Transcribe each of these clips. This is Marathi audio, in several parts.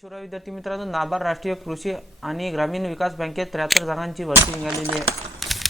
शिवराय विद्यार्थी मित्रांनो नाबार राष्ट्रीय कृषी आणि ग्रामीण विकास बँकेत त्र्याहत्तर जागांची भरती निघालेली आहे.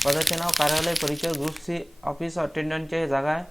पदाचे नाव कार्यालय परिचय ग्रुप सी ऑफिस अटेंडंटच्या जागा आहे.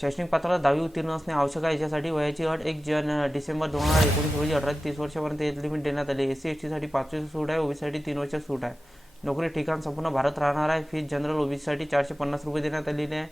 शैक्षणिक पात्रता दहावी उत्तीर्ण असणे आवश्यक आहे. याच्यासाठी वयाची अट एक जन डिसेंबर दोन हजार एकोणीस रोजी अठरा ते तीस वर्षापर्यंत एज लिमिट देण्यात आली एस सी एस टीसाठी पाच वर्ष सूट आहे ओबीसीसाठी तीन वर्ष सूट आहे. नोकरी ठिकाण संपूर्ण भारत राहणार आहे. फीस जनरल ओबीसीसाठी चारशे पन्नास रुपये देण्यात आलेली आहे.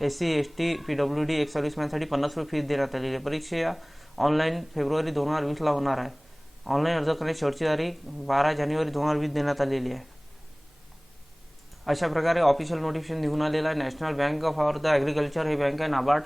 S C S T P W D एक सर्व्हिसमॅनसाठी पन्नास रुपये फीस देण्यात आलेली आहे. परीक्षा ऑनलाईन फेब्रुवारी दोन हजार वीसला होणार आहे. ऑनलाईन अर्ज करण्याची शेवटची तारीख बारा जानेवारी दोन हजार वीस देण्यात आलेली आहे. अशा प्रकारे ऑफिशियल नोटिफिकेशन निघून आलेलं आहे. National bank of the agriculture हे बँक आहे नाबार्ड.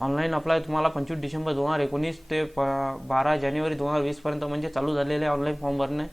ऑनलाईन अप्लाय तुम्हाला पंचवीस डिसेंबर दोन हजार एकोणीस ते प बारा जानेवारी दोन हजार वीसपर्यंत म्हणजे चालू झालेले आहे ऑनलाईन फॉर्म भरणे.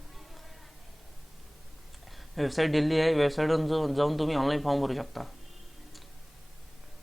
वेबसाईट दिली आहे. वेबसाईटवरून जाऊन जाऊन तुम्ही ऑनलाईन फॉर्म भरू शकता.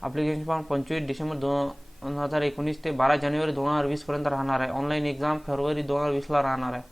ॲप्लिकेशन फॉर्म पंचवीस डिसेंबर दोन हजार एकोणीस ते बारा जानेवारी दोन हजार वीसपर्यंत राहणार आहे. ऑनलाईन एक्झाम फेब्रुवारी दोन हजार वीसला राहणार आहे.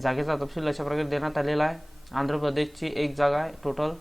जागेचा तपशील अशा प्रकारे देण्यात आलेला आहे. आंध्र प्रदेशची एक जागा आहे. टोटल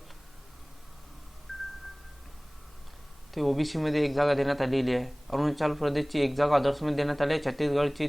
ते ओबीसीमध्ये एक जागा देण्यात आलेली आहे. अरुणाचल प्रदेशची एक जागा अदर्समध्ये देण्यात आली आहे. छत्तीसगडची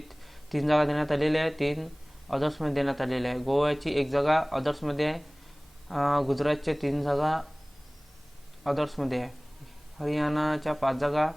तीन जागा देण्यात आलेल्या आहे. तीन अदर्समध्ये देण्यात आलेल्या आहे. गोव्याची एक जागा अदर्समध्ये आहे. गुजरातच्या तीन जागा अदर्समध्ये आहे. हरियाणाच्या पाच जागा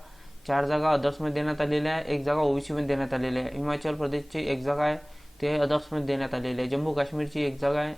चार जागा अदर्समध्ये देण्यात आलेल्या आहे एक जागा ओबीसीमध्ये देण्यात आलेली आहे. हिमाचल प्रदेशची एक जागा आहे ते अदर्समध्ये देण्यात आलेली आहे. जम्मू काश्मीरची एक जागा आहे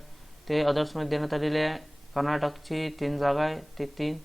ते अदर्समध्ये देण्यात आलेली आहे. कर्नाटकची तीन जागा आहे ते तीन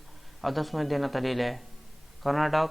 अदर्समध्ये देण्यात आलेले आहे. कर्नाटक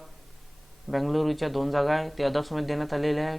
बेंगलुरूच्या दोन जागा आहे ते अदर्समध्ये देण्यात आलेले आहे.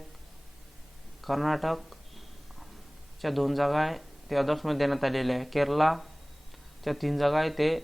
कर्नाटकच्या दोन जागा आहे ते अदर्समध्ये देण्यात आलेले आहे. केरलाच्या तीन जागा आहे. ते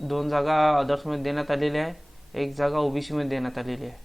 दोन जागा अदर्समध्ये देण्यात आलेल्या आहे. एक जागा ओबीसीमध्ये देण्यात आलेली आहे.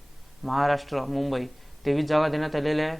महाराष्ट्र मुंबई तेवीस जागा देण्यात आलेल्या आहे.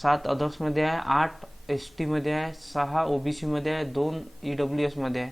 सात अदर्समध्ये आहे आठ एस टीमध्ये आहे सहा ओबीसीमध्ये आहे दोन ई डब्ल्यू एसमध्ये आहे.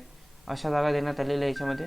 अशा जागा देण्यात आलेल्या आहे याच्यामध्ये.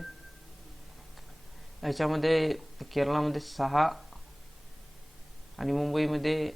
याच्यामध्ये केरळामध्ये सहा आणि मुंबईमध्ये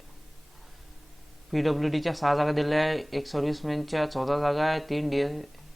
पी डब्ल्यू डीच्या सहा जागा दिलेल्या आहे. एक सर्व्हिसमॅनच्या चौदा जागा आहे तीन डी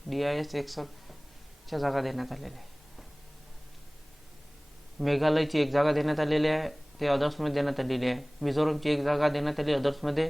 डी आय एस एक्सच्या च्या जागा देण्यात आलेल्या आहे. मेघालयची एक जागा देण्यात आलेली आहे ते अदर्समध्ये देण्यात आलेली आहे. मिझोरमची एक जागा देण्यात आली अदर्समध्ये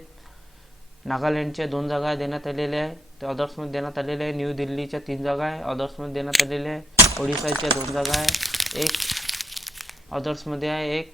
नागालँडच्या दोन जागा देण्यात आलेल्या आहे ते अदर्समध्ये देण्यात आलेल्या आहे. न्यू दिल्लीच्या तीन जागा आहे अदर्समध्ये देण्यात आलेल्या आहे. ओडिशाच्या दोन जागा आहे एक अदर्समध्ये आहे एक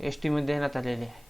एस टीमध्ये देण्यात आलेली आहे.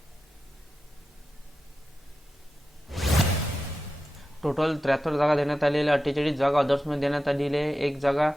टोटल त्र्याहत्तर जागा देण्यात आलेल्या अठ्ठेचाळीस जागा अदर्समध्ये देण्यात आलेली आहे एक जागा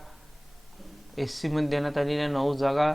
एस सीमध्ये देण्यात आलेली आहे नऊ जागा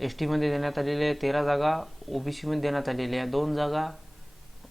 एस टीमध्ये देण्यात आलेली आहे तेरा जागा ओ बी सीमध्ये देण्यात आलेली आहे दोन जागा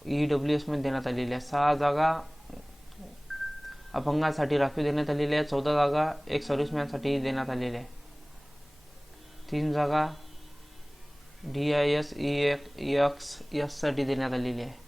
ई डब्ल्यू एसमध्ये देण्यात आलेली आहे सहा जागा अपंगासाठी राखीव देण्यात आलेल्या आहे चौदा जागा एक सर्व्हिसमॅनसाठी देण्यात आलेल्या. आहे तीन जागा D I S E X एससाठी देण्यात आलेली आहे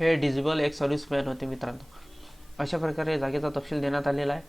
हे डिजिबल एक सर्व्हिसमॅन होते मित्रांनो. अशा प्रकारे जागेचा तपशील देण्यात आलेला आहे.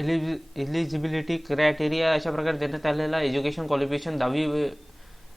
एलिजि एलिजिबिलिटी क्रायटेरिया अशा प्रकारे देण्यात आलेला आहे. एज्युकेशन क्वालिफिकेशन दहावी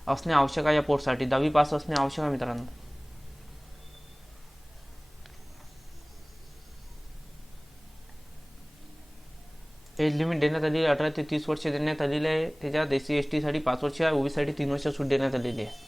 असणे आवश्यक आहे या पोस्टसाठी दहावी पास असणे आवश्यक आहे मित्रांनो. एज लिमिट देण्यात आलेली आहे. अठरा ते तीस वर्ष देण्यात आलेली आहे. त्याच्यात एस सी एस टीसाठी पाच वर्ष ओबीसाठी तीन वर्ष सूट देण्यात आलेली आहे.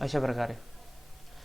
अशा प्रकारे.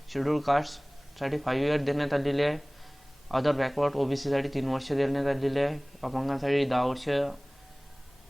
शेड्यूल कास्टसाठी फाईव्ह इयर देण्यात आलेले आहे. अदर बॅकवर्ड ओबीसीसाठी तीन वर्ष देण्यात आलेले आहे. अपंगांसाठी दहा वर्ष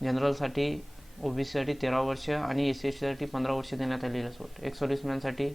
जनरलसाठी ओबीसीसाठी तेरा वर्ष आणि एस सी एस सीसाठी पंधरा वर्ष देण्यात आलेली आहे. एक सर्व्हिसमॅनसाठी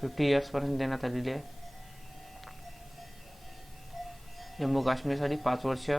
फिफ्टी इयर्सपर्यंत देण्यात आलेली आहे. जम्मू काश्मीरसाठी पाच वर्ष.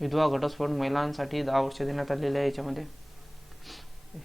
विधवा घटस्फोट महिलांसाठी दहा वर्ष देण्यात आलेले आहे याच्यामध्ये.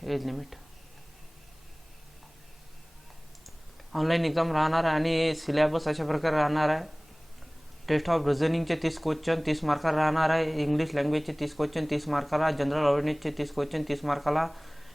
एज लिमिट ऑनलाईन एक्झाम राहणार आहे आणि सिलेबस अशा प्रकारे राहणार आहे. टेस्ट ऑफ रिझनिंगचे तीस क्वेश्चन तीस मार्काला राहणार आहे. इंग्लिश लँग्वेजचे तीस क्वेश्चन तीस मार्काला जनरल अवेअरनेसचे तीस क्वेश्चन तीस मार्काला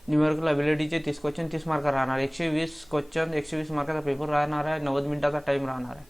न्यूमेरिकल अबिलिटीचे तीस क्वेश्चन तीस मार्क राहणार एकशे वीस क्वेश्चन एकशे वीस मार्काचा पेपर राहणार आहे. नव्वद मिनिटाचा टाइम राहणार आहे.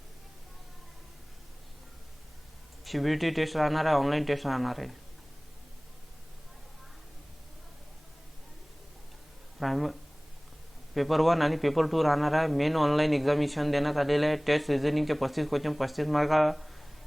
सीबीटी टेस्ट राहणार आहे. ऑनलाईन टेस्ट राहणार आहे. प्रायमरी पेपर वन आणि पेपर टू राहणार आहे मेन ऑनलाईन एक्झामिनेशन देण्यात आलेलं आहे. टेस्ट रिझनिंगचे पस्तीस क्वेश्चन पस्तीस मार्काला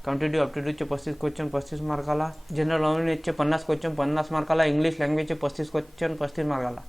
कॉम्पिटेटिव्ह ऑप्टिट्यूडचे पस्तीस क्वेश्चन पस्तीस मार्काला जनरल नॉलेजचे पन्नास क्वेश्चन पन्नास मार्काला इंग्लिश लँग्वेजचे पस्तीस क्वेश्चन पस्तीस मार्काला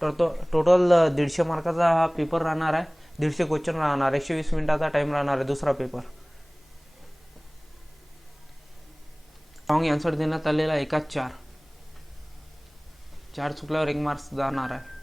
तर तो टोटल दीडशे मार्काचा हा पेपर राहणार आहे. दीडशे क्वेश्चन राहणार. एकशे वीस मिनिटाचा टाईम राहणार आहे दुसरा पेपर रॉंग आन्सर देण्यात आलेला आहे. एकाच चार. चार चुकल्यावर एक मार्क्स जाणार आहे.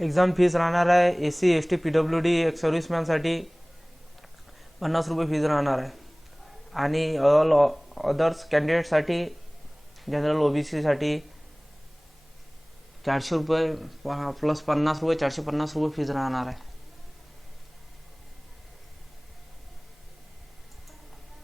एक्झाम फीस राहणार आहे. A C S T P W D एक सर्व्हिसमॅनसाठी पन्नास रुपये फीज राहणार आहे. आणि ऑल अदर्स कॅन्डिडेटसाठी जनरल ओ बी सीसाठी चारशे रुपये प्लस पन्नास रुपये चारशे पन्नास रुपये फीज राहणार आहे.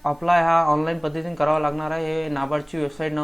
अप्लाय हा ऑनलाईन पद्धतीने करावा लागणार आहे. हे नाबार्डची वेबसाईट न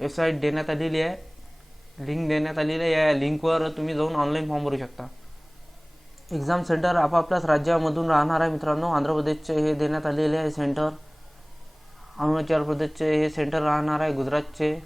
वेबसाईट देण्यात आलेली आहे. लिंक देण्यात आलेली आहे. या लिंकवर तुम्ही जाऊन ऑनलाईन फॉर्म भरू शकता. एक्झाम सेंटर आपापल्याच राज्यामधून राहणार आहे मित्रांनो. आंध्र प्रदेशचे हे देण्यात आलेले आहे सेंटर अरुणाचल प्रदेशचे हे सेंटर राहणार आहे. गुजरातचे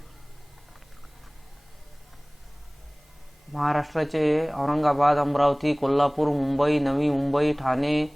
महाराष्ट्राचे औरंगाबाद अमरावती कोल्हापूर मुंबई नवी मुंबई ठाणे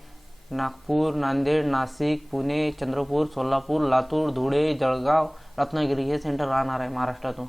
नागपूर नांदेड नाशिक पुणे चंद्रपूर सोलापूर लातूर धुळे जळगाव रत्नागिरी हे सेंटर राहणार आहे महाराष्ट्रातून.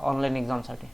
ऑनलाईन एक्झामसाठी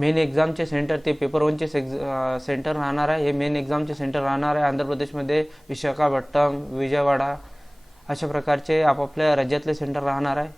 मेन एक्झामचे सेंटर ते पेपर वनचे सेंटर राहणार आहे. हे मेन एक्झामचे सेंटर राहणार आहे. आंध्र प्रदेशमध्ये विशाखापट्टणम विजयवाडा अशा प्रकारचे आपापल्या राज्यातले सेंटर राहणार आहे.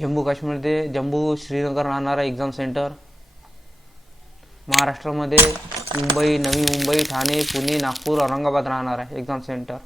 जम्मू काश्मीरमध्ये जम्मू श्रीनगर राहणार आहे एक्झाम सेंटर महाराष्ट्रामध्ये मुंबई नवी मुंबई ठाणे पुणे नागपूर औरंगाबाद राहणार आहे. एक्झाम सेंटर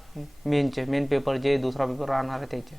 मेनचे मेन पेपर जे दुसरा पेपर राहणार आहे त्याचे.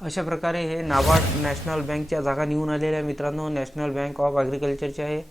अशा प्रकारे हे नाबार्ड नॅशनल बँकच्या जागा निघून आलेल्या आहे मित्रांनो. नॅशनल बँक ऑफ ॲग्रिकल्चरच्या हे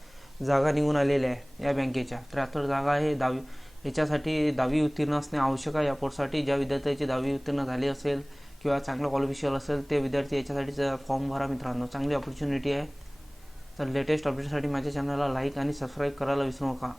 जागा निघून आलेल्या आहे या बँकेच्या त्र्याहत्तर जागा आहे. दहावी याच्यासाठी दहावी उत्तीर्ण असणे आवश्यक आहे. या पोर्टसाठी ज्या विद्यार्थ्याची दहावी उत्तीर्ण झाली असेल किंवा चांगलं क्वालिफिकेशन असेल ते विद्यार्थी याच्यासाठीचा फॉर्म भरा मित्रांनो. चांगली ऑपॉर्च्युनिटी आहे. तर लेटेस्ट अपडेटसाठी माझ्या चॅनलला लाईक आणि सबस्क्राईब करायला विसरू नका.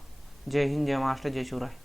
जय हिंद जय महाराष्ट्र जय शिवराय.